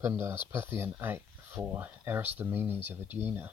Pindar's Pythian 8 for Aristomenes of Aegina,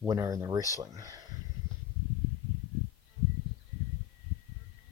winner in the wrestling.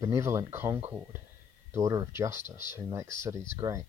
Benevolent Concord, daughter of justice, who makes cities great,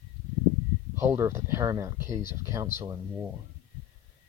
holder of the paramount keys of counsel and war,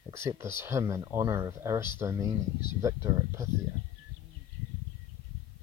accept this hymn in honour of Aristomenes, victor at Pythia.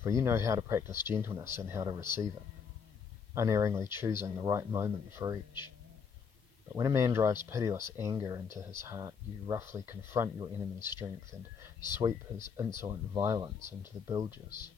For you know how to practice gentleness and how to receive it, unerringly choosing the right moment for each. When a man drives pitiless anger into his heart, you roughly confront your enemy's strength and sweep his insolent violence into the bilges.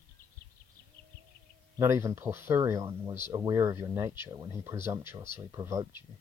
Not even Porphyrion was aware of your nature when he presumptuously provoked you.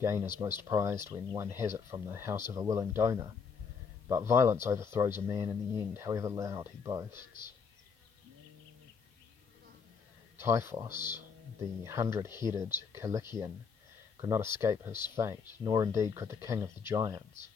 Gain is most prized when one has it from the house of a willing donor, but violence overthrows a man in the end, however loud he boasts. Typhos, the hundred-headed Cilician, could not escape his fate, nor indeed could the king of the giants,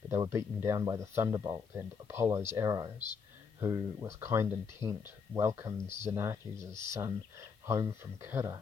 but they were beaten down by the thunderbolt and Apollo's arrows, who, with kind intent, welcomed Xenarces' son home from Cirrha,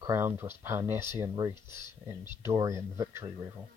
crowned with Parnassian wreaths and Dorian victory revel.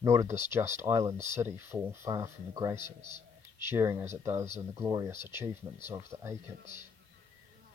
Nor did this just island city fall far from the Graces, sharing as it does in the glorious achievements of the Achates.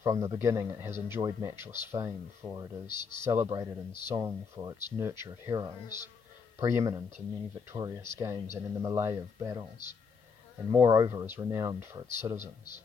From the beginning it has enjoyed matchless fame, for it is celebrated in song for its nurture of heroes, preeminent in many victorious games and in the melee of battles, and moreover is renowned for its citizens.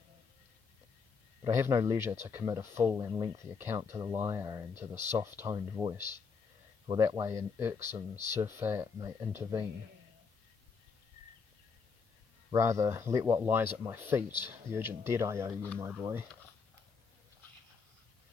But I have no leisure to commit a full and lengthy account to the lyre and to the soft-toned voice, for that way an irksome surfeit may intervene. Rather, let what lies at my feet, the urgent debt I owe you, my boy,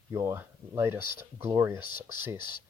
your latest glorious success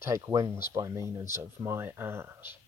take wings by means of my art.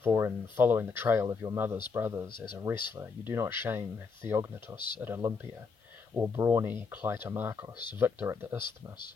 For in following the trail of your mother's brothers as a wrestler, you do not shame Theognetus at Olympia, or brawny Clitomachus, victor at the Isthmus.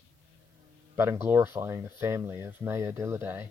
But in glorifying the family of Meidylidae,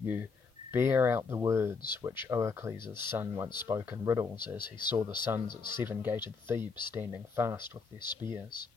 you bear out the words which Oicles' son once spoke in riddles as he saw the sons of seven-gated Thebes standing fast with their spears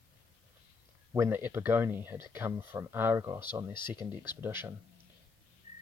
when the Epigoni had come from Argos on their second expedition.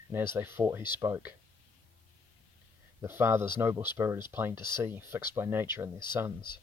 And as they fought, he spoke. The father's noble spirit is plain to see, fixed by nature in their sons.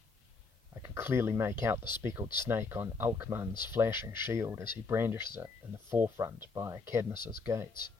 I can clearly make out the speckled snake on Alcmaon's flashing shield as he brandishes it in the forefront by Cadmus's gates.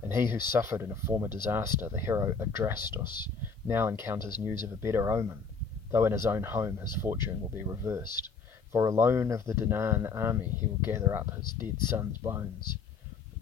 And he who suffered in a former disaster, the hero Adrastus, now encounters news of a better omen, though in his own home his fortune will be reversed. For alone of the Danaan army he will gather up his dead son's bones,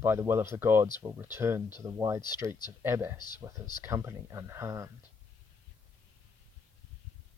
by the will of the gods will return to the wide streets of Abas with his company unharmed.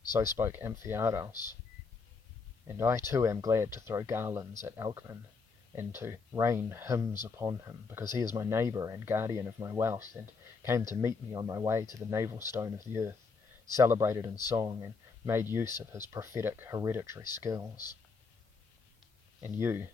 So spoke Amphiaraus, and I too am glad to throw garlands at Alcmaon, and to rain hymns upon him, because he is my neighbour and guardian of my wealth, and came to meet me on my way to the navel stone of the earth, celebrated in song, and made use of his prophetic hereditary skills. And you,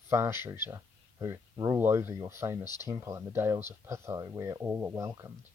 far shooter, who rule over your famous temple in the dales of Pytho, where all are welcomed,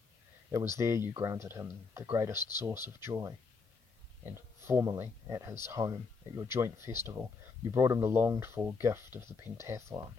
it was there you granted him the greatest source of joy. And formerly, at his home, at your joint festival, you brought him the longed for gift of the pentathlon.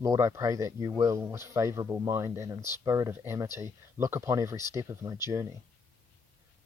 Lord, I pray that you will, with favourable mind and in spirit of amity, look upon every step of my journey,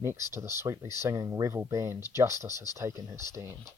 Next to the sweetly singing revel band, Justice has taken his stand.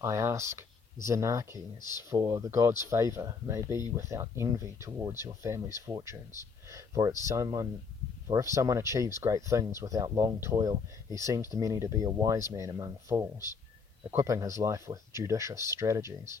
I ask Xenarces, for the god's favour may be without envy towards your family's fortunes. For it's someone for if someone achieves great things without long toil, he seems to many to be a wise man among fools, equipping his life with judicious strategies.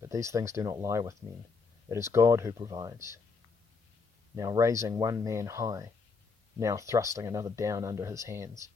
But these things do not lie with men. It is God who provides. Now raising one man high, now thrusting another down under his hands.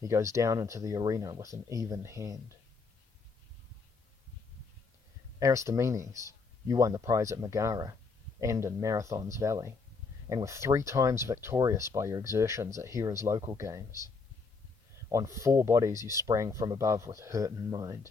He goes down into the arena with an even hand. Aristomenes, you won the prize at Megara and in Marathon's Valley, and were three times victorious by your exertions at Hera's local games. On four bodies you sprang from above with hurt in mind.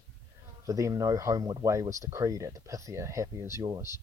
For them no homeward way was decreed at the Pythia happy as yours,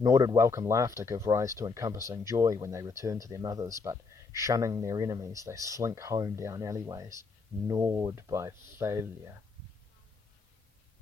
nor did welcome laughter give rise to encompassing joy when they returned to their mothers, but Shunning their enemies, they slink home down alleyways, gnawed by failure.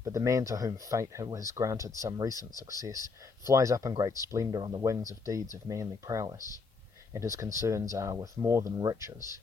But the man to whom fate has granted some recent success flies up in great splendour on the wings of deeds of manly prowess, and his concerns are with more than riches.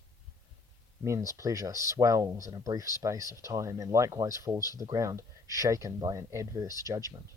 Men's pleasure swells in a brief space of time, and likewise falls to the ground, shaken by an adverse judgment.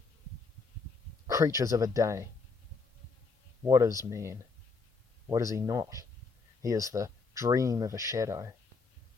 Creatures of a day! What is man? What is he not? He is the dream of a shadow.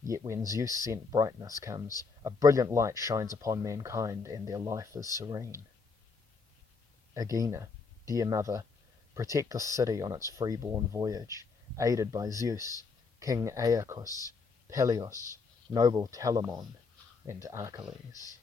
Yet when Zeus sent brightness comes, a brilliant light shines upon mankind, and their life is serene. Aegina, dear mother, protect the city on its freeborn voyage, aided by Zeus, King Aeacus, Peleus, noble Telamon, and Archelaus.